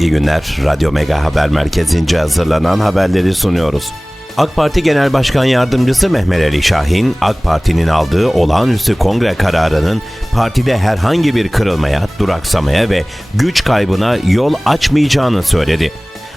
İyi günler. Radyo Mega Haber Merkezi'nce hazırlanan haberleri sunuyoruz. AK Parti Genel Başkan Yardımcısı Mehmet Ali Şahin, AK Parti'nin aldığı olağanüstü kongre kararının partide herhangi bir kırılmaya, duraksamaya ve güç kaybına yol açmayacağını söyledi.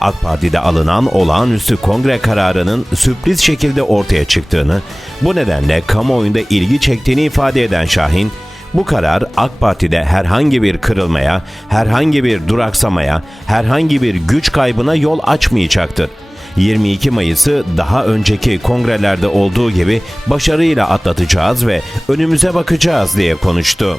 AK Parti'de alınan olağanüstü kongre kararının sürpriz şekilde ortaya çıktığını, bu nedenle kamuoyunda ilgi çektiğini ifade eden Şahin, bu karar AK Parti'de herhangi bir kırılmaya, herhangi bir duraksamaya, herhangi bir güç kaybına yol açmayacaktır. 22 Mayıs'ı daha önceki kongrelerde olduğu gibi başarıyla atlatacağız ve önümüze bakacağız diye konuştu.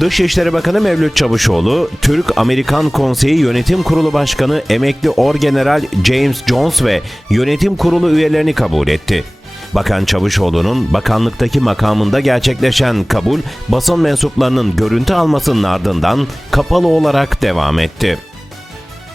Dışişleri Bakanı Mevlüt Çavuşoğlu, Türk-Amerikan Konseyi Yönetim Kurulu Başkanı Emekli Orgeneral James Jones ve yönetim kurulu üyelerini kabul etti. Bakan Çavuşoğlu'nun bakanlıktaki makamında gerçekleşen kabul, basın mensuplarının görüntü almasının ardından kapalı olarak devam etti.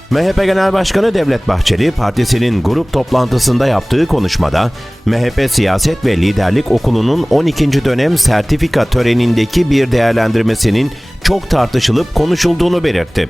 MHP Genel Başkanı Devlet Bahçeli partisinin grup toplantısında yaptığı konuşmada MHP Siyaset ve Liderlik Okulu'nun 12. dönem sertifika törenindeki bir değerlendirmesinin çok tartışılıp konuşulduğunu belirtti.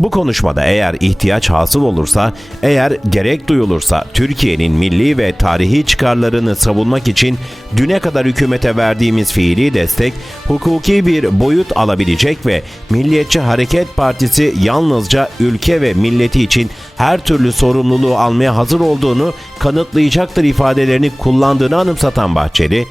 Bu konuşmada eğer ihtiyaç hasıl olursa, eğer gerek duyulursa Türkiye'nin milli ve tarihi çıkarlarını savunmak için düne kadar hükümete verdiğimiz fiili destek hukuki bir boyut alabilecek ve Milliyetçi Hareket Partisi yalnızca ülke ve milleti için her türlü sorumluluğu almaya hazır olduğunu kanıtlayacaktır ifadelerini kullandığını anımsatan Bahçeli,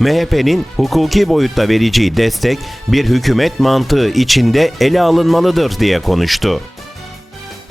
MHP'nin hukuki boyutta vereceği destek bir hükümet mantığı içinde ele alınmalıdır diye konuştu.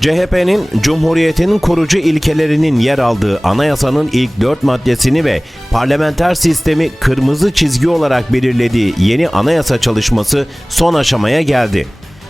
CHP'nin Cumhuriyet'in kurucu ilkelerinin yer aldığı anayasanın ilk dört maddesini ve parlamenter sistemi kırmızı çizgi olarak belirlediği yeni anayasa çalışması son aşamaya geldi.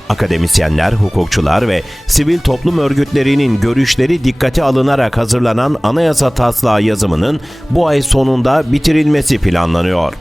Akademisyenler, hukukçular ve sivil toplum örgütlerinin görüşleri dikkate alınarak hazırlanan anayasa taslağı yazımının bu ay sonunda bitirilmesi planlanıyor.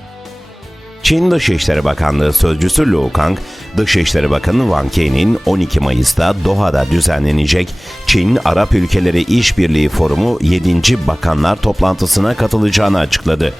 Çin Dışişleri Bakanlığı Sözcüsü Lu Kang, Dışişleri Bakanı Wang Yi'nin 12 Mayıs'ta Doha'da düzenlenecek Çin-Arap Ülkeleri İşbirliği Forumu 7. Bakanlar toplantısına katılacağını açıkladı.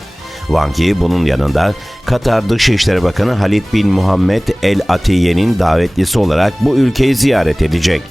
Wang Yi bunun yanında Katar Dışişleri Bakanı Halid bin Muhammed El Atiye'nin davetlisi olarak bu ülkeyi ziyaret edecek.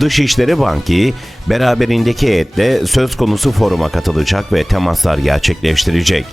Dışişleri Wang Yi beraberindeki heyetle söz konusu foruma katılacak ve temaslar gerçekleştirecek.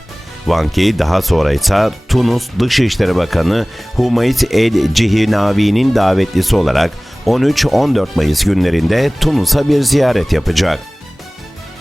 Wang Yi daha sonra ise Tunus Dışişleri Bakanı Humayt El Cihinavi'nin davetlisi olarak 13-14 Mayıs günlerinde Tunus'a bir ziyaret yapacak.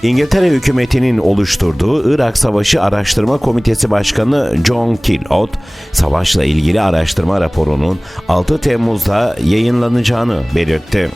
İngiltere hükümetinin oluşturduğu Irak Savaşı Araştırma Komitesi Başkanı John Killot, savaşla ilgili araştırma raporunun 6 Temmuz'da yayınlanacağını belirtti.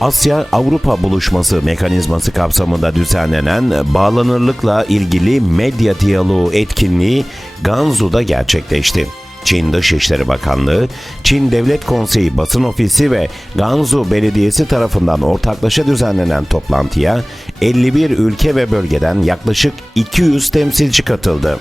Asya-Avrupa buluşması mekanizması kapsamında düzenlenen bağlanırlıkla ilgili medya diyaloğu etkinliği Ganzu'da gerçekleşti. Çin Dışişleri Bakanlığı, Çin Devlet Konseyi Basın Ofisi ve Ganzu Belediyesi tarafından ortaklaşa düzenlenen toplantıya 51 ülke ve bölgeden yaklaşık 200 temsilci katıldı.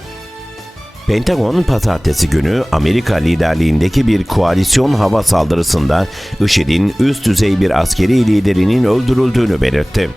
Pentagon pazartesi günü Amerika liderliğindeki bir koalisyon hava saldırısında IŞİD'in üst düzey bir askeri liderinin öldürüldüğünü belirtti.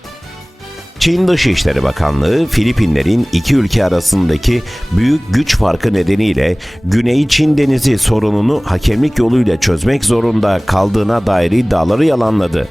Çin Dışişleri Bakanlığı, Filipinlerin iki ülke arasındaki büyük güç farkı nedeniyle Güney Çin Denizi sorununu hakemlik yoluyla çözmek zorunda kaldığına dair iddiaları yalanladı.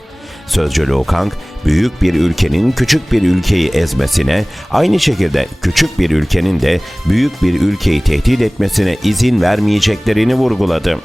Sözcü Liu Kang, büyük bir ülkenin küçük bir ülkeyi ezmesine, aynı şekilde küçük bir ülkenin de büyük bir ülkeyi tehdit etmesine izin vermeyeceklerini vurguladı.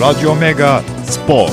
Radyo Mega Spor.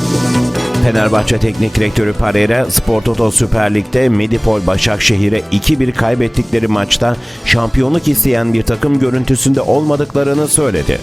Fenerbahçe Teknik Direktörü Pereira, Spor Toto Süper Lig'de Medipol Başakşehir'e 2-1 kaybettikleri maçta şampiyonluk isteyen bir takım görüntüsünde olmadıklarını söyledi.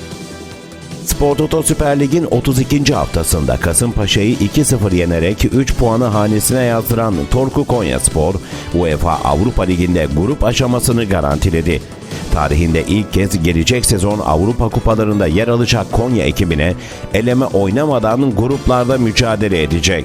Spor Toto Süper Lig'in 32. haftasında Kasımpaşa'yı 2-0 yenerek 3 puanı hanesine yazdıran Torku Konyaspor, UEFA Avrupa Ligi'nde grup aşamasını garantiledi. Tarihinde ilk kez gelecek sezon Avrupa kupalarında yer alacak Konya ekibine eleme oynamadan gruplarda mücadele edecek.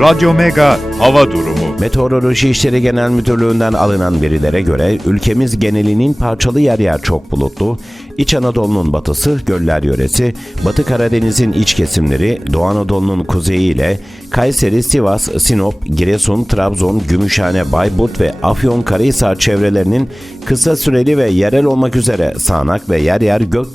Radyo Mega Hava Durumu. Meteoroloji İşleri Genel Müdürlüğü'nden alınan verilere göre ülkemiz genelinin parçalı yer yer çok bulutlu, İç Anadolu'nun batısı, göller yöresi, Batı Karadeniz'in iç kesimleri, Doğu Anadolu'nun kuzeyi ile Kayseri, Sivas, Sinop, Giresun, Trabzon, Gümüşhane, Bayburt ve Afyonkarahisar çevrelerinin kısa süreli ve yerel olmak üzere sağanak ve yer yer gök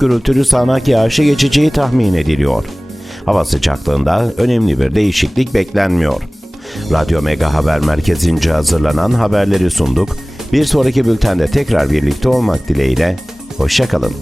gürültülü sağanak yağışı geçeceği tahmin ediliyor. Hava sıcaklığında önemli bir değişiklik beklenmiyor. Radyo Mega Haber Merkezi'nce hazırlanan haberleri sunduk. Bir sonraki bültende tekrar birlikte olmak dileğiyle. Hoşçakalın.